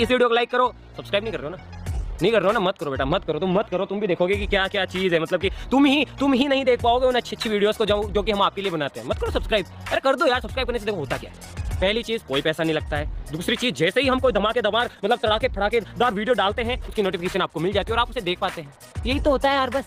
इस वीडियो को लाइक करो सब्सक्राइब नहीं कर रहे हो ना? नहीं कर रहे हो ना? मत करो बेटा, मत करो, तुम मत करो, तुम भी देखोगे कि क्या क्या चीज़ है मतलब कि तुम ही तुम ही नहीं देख पाओगे उन अच्छी अच्छी वीडियोस को जो जो कि हम आपके लिए बनाते हैं। मत करो सब्सक्राइब अरे कर दो यार सब्सक्राइब करने से देखो होता क्या है। पहली चीज़, कोई पैसा नहीं लगता है। दूसरी चीज़, जैसे ही हम कोई धमाके दमार मतलब तड़ाके फड़ाकेदार वीडियो डालते हैं, उसकी नोटिफिकेशन आपको मिल जाती है और आप उसे देख पाते हैं। यही तो होता है यार बस।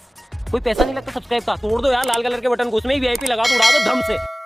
कोई पैसा नहीं लगता सब्सक्राइब का। तोड़ दो यार, लाल कलर के बटन को, उसमें ही वीआईपी लगा दो, उड़ा दो, धम से।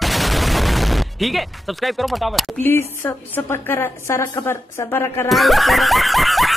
ठीक है? सब्सक्राइब करो फटाफट। प्लीज़ सब सब करा सारा कबर सबर करा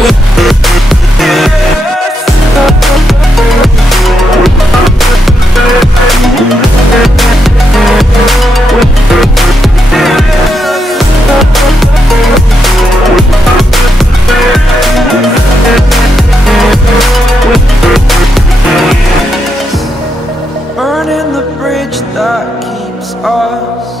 us.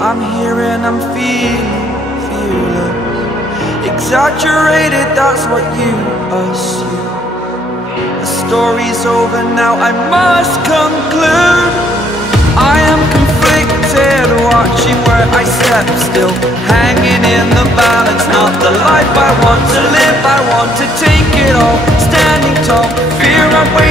I'm here and I'm feeling fearless. Exaggerated, that's what you assume. The story's over now, I must conclude. I am conflicted, watching where I step still. Hanging in the